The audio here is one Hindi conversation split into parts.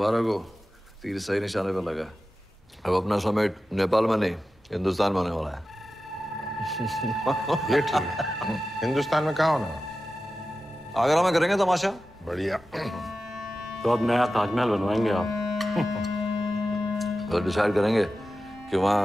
मुबारक को तीर सही निशाने पर लगा। अब अपना समिट नेपाल में नहीं हिंदुस्तान में होने वाला है। ये ठीक है। हिंदुस्तान में कहाँ होना आगरा में करेंगे तमाशा? बढ़िया। तो अब नया ताजमहल बनवाएँगे आप। और डिसाइड करेंगे कि वहाँ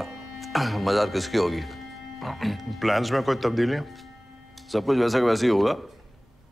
मजार किसकी होगी? प्लान्स में कोई तब्दीली सब कुछ वैसा का वैसे ही होगा।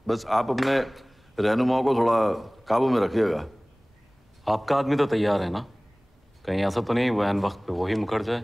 बस आप अपने रहनुमाओं को थोड़ा काबू में रखिएगा। आपका आदमी तो तैयार है ना? कहीं ऐसा तो नहीं वैन वक्त पे वही मुकर जाए।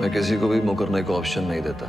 मैं किसी को भी मुकरने का ऑप्शन नहीं देता।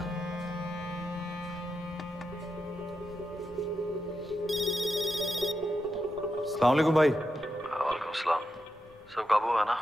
सलामकुम भाई। वालेकुम सलाम। सब काबू है ना?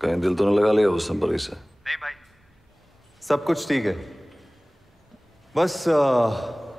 कहीं दिल तो नहीं लगा लिया उस संपर्क से। नहीं भाई। सब कुछ ठीक है। बस आ,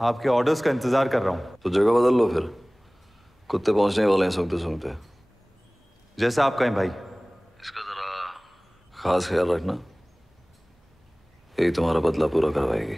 आपके ऑर्डर्स का इंतज़ार कर रहा हूँ। तो जगह बदल लो फिर। कुत्ते पहुँचने वाले हैं सुनते सूंघते जैसा आप कहें भाई। इसका जरा खास ख्याल रखना। यही तुम्हारा बदला पूरा करवाएगी।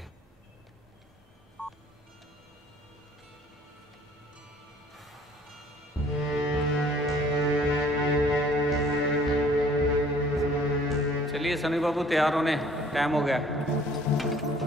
चलिए सनी बाबू तैयार होने। टाइम हो गया।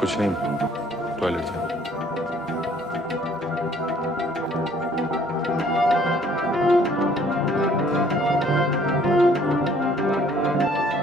कुछ नहीं। टॉयलेट जा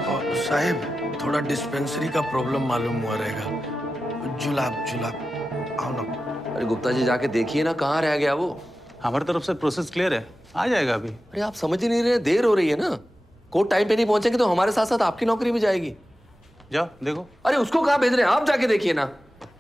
और साहब थोड़ा डिस्पेंसरी का प्रॉब्लम मालूम हुआ रहेगा। जुलाब जुलाब आओ ना। अरे गुप्ता जी जाके देखिए ना कहाँ रह गया वो? हमारी तरफ़ से प्रोसेस क्लियर है। आ जाएगा अभी। अरे आप समझ ही नहीं रहे देर हो रही है ना। कोर्ट टाइम पे नहीं पहुँचेंगे तो हमारे साथ साथ आपकी नौकरी भी जाएगी। जाओ देखो। अरे उसको कहा भेज रहे हैं? आप जाके देखिए ना।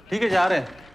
ठीक है जा रहे हैं।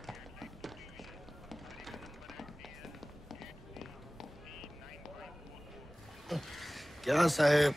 क्या साहेब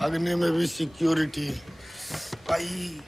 अग्नि में भी सिक्योरिटी आई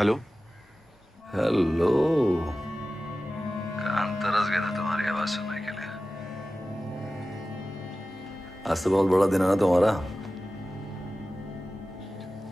हेलो हेलो कान तरस गया था तुम्हारी आवाज़ सुनने के लिए। आज तो बहुत बड़ा दिन है ना तुम्हारा।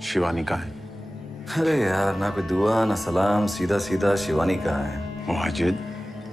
शिवानी कहाँ है? अरे यार ना कोई दुआ ना सलाम सीधा सीधा शिवानी कहाँ है? मुहाजिद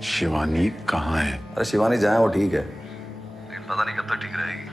शिवानी कहाँ है? अरे शिवानी जाए वो ठीक है। लेकिन पता नहीं कब तक तो ठीक रहेगी।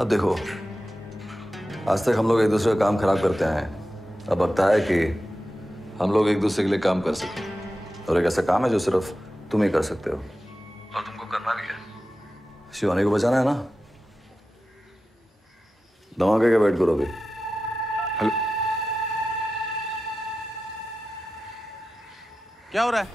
अब देखो आज तक हम लोग एक दूसरे का काम खराब करते आए हैं। अब वक्त है कि हम लोग एक दूसरे के लिए काम कर सकें और एक ऐसा काम है जो सिर्फ़ तुम ही कर सकते हो। और तुमको करना भी है। शिवानी को बचाना है ना? धमाके के वेट करो अभी। हेलो। क्या हो रहा है?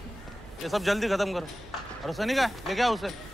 ये सब जल्दी खत्म करो। और सनी का है? लेके आओ उसे।